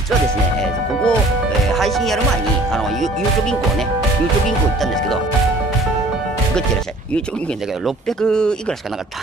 実はですね、えー、ここ、えー、配信やる前に、あの、ゆゆうちょ銀行ね、ゆうちょ銀行行ったんですけど、グッていらっしゃい。ゆうちょ銀行だけど、600いくらしかなかった。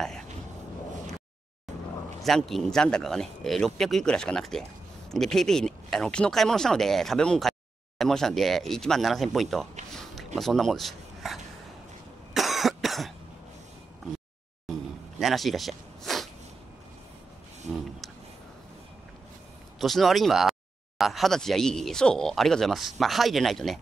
はい。残金、残高がね、えー、600いくらしかなくて、で、ペイペイ、ね、あの、昨日買い物したので、食べ物買い物したので、1万7000ポイント。まあ、そんなもんです。うん、7しいらっしゃい。うん。年の割には、二十歳はいいそうありがとうございます。まあ、入れないとね。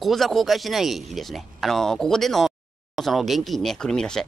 口座公開してないですね。あのー、ここでの、その現金ね、くるみらっしゃい。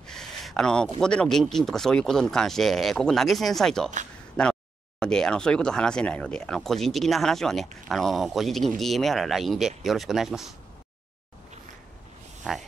あのー、ここでの現金とかそういうことに関して、ここ投げ銭サイトなので、あの、そういうこと話せないので、あの、個人的な話はね、あのー、個人的に DM やら LINE でよろしくお願いします。はい。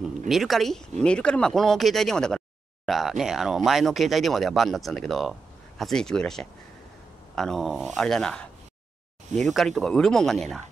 うん、メルカリ？メルカリ、まあ、この携帯電話だから、ね、あの、前の携帯電話ではバンになってたんだけど、初日ごいらっしゃい。あのー、あれだな。メルカリとか売るもんがねえな。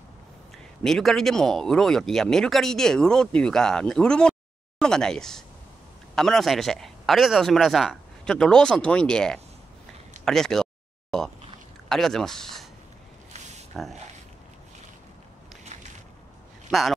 メルカリでも売ろうよって、いや、メルカリで売ろうっていうか、売るものがないです。あ、村野さんいらっしゃい。ありがとうございます、村野さん。ちょっとローソン遠いんで、あれですけど、ありがとうございます。はい。まあ、あの、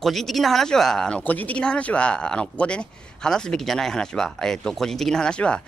個人的な話は、あの、個人的な話は、あの、ここでね、話すべきじゃない話は、えっ、ー、と、個人的な話は、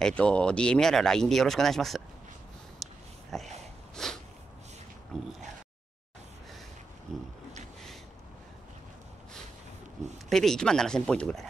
えっ、ー、と、DM やら LINE でよろしくお願いします。はい。うんペイペイ1万7000ポイントぐらい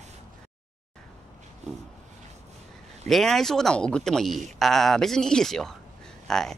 うん、恋愛相談を送ってもいいああ、別にいいですよ。はい。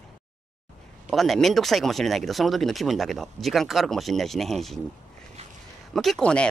わかんない。めんどくさいかもしれないけど、その時の気分だけど、時間かかるかもしれないしね、返信に。まあ、結構ね、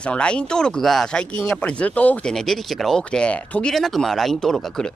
その LINE 登録が最近やっぱりずっと多くてね、出てきてから多くて、途切れなくまあ LINE 登録が来る。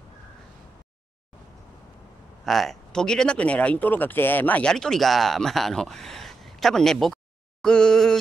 はい。途切れなくね、LINE 登録が来て、まあやりとりが、まああの、多分ね、僕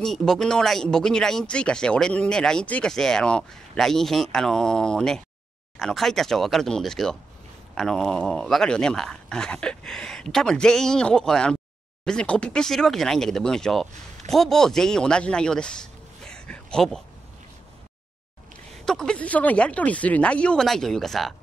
に、僕の LINE、僕に LINE 追加して、俺にね、LINE 追加して、あの、LINE 編、あのー、ね、あの、書いた人はわかると思うんですけど、あのー、わかるよね、まあ。多分全員ほ、あの、別にコピペしてるわけじゃないんだけど、文章。ほぼ全員同じ内容です。ほぼ。特別にそのやり取りする内容がないというかさ、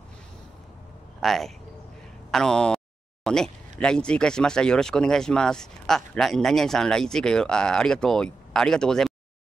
はい。あのー、ね、LINE 追加しました。よろしくお願いします。あ、何々さん LINE 追加よあありがとう。ありがとうござい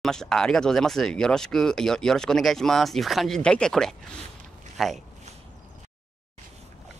ました。あありがとうございます。よろしく、よよろしくお願いします。いう感じで、大体これ。はい。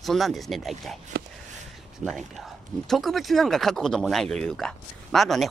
そんなんですね、大体。すんませんけど。特別なんか書くこともないというか。まあ、あとね、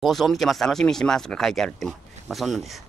放送見てます、楽しみにしますとか書いてあるっても、まあそんなんです。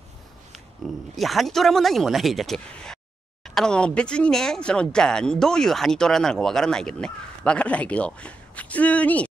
うん、いや、ハニトラも何もないだけ。あの、別にね、その、じゃあ、どういうハニトラなのかわからないけどね。わからないけど、普通に、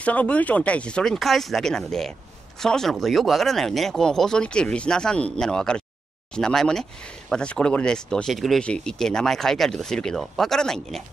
その文章に対してそれに返すだけなので、その人のことよくわからないのでね、この放送に来ているリスナーさんなのわかるし、名前もね、私これこれですって教えてくれるし、言って名前変えたりとかするけど、わからないんでね。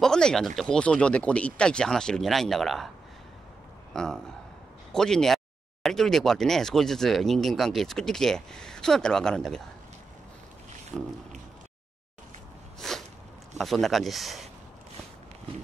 わかんないじゃん。だって放送上でここで1対1で話してるんじゃないんだから。うん。個人のややりとりでこうやってね、少しずつ人間関係作ってきて、そうなったらわかるんだけど。うん、まあそんな感じです。うん、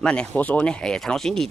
まあね、放送をね、えー、楽しんでい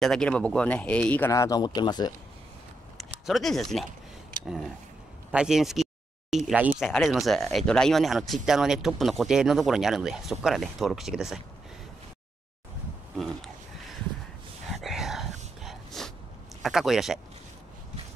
ただければ僕はね、えー、いいかなと思っております。それでですね、うん、パイセン好き LINE したい。ありがとうございます。えっ、ー、と、LINE はね、あの、Twitter のね、トップの固定のところにあるので、そこからね、登録してください。うん。あ、過去いらっしゃい。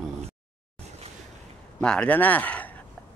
うん。まあ、あれだな。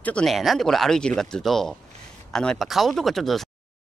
ちょっとね、なんでこれ歩いてるかっていうと、あの、やっぱ顔とかちょっと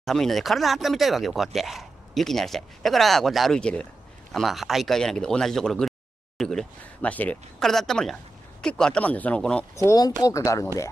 寒いので、体温めたいわけよ、こうやって。雪にならしたい。だから、こうやって歩いてる。あまあ、徘徊じゃないけど、同じところぐるぐるぐる、まあ、してる。体温まるじゃん。結構温まるんだよ、その、この、保温効果があるので。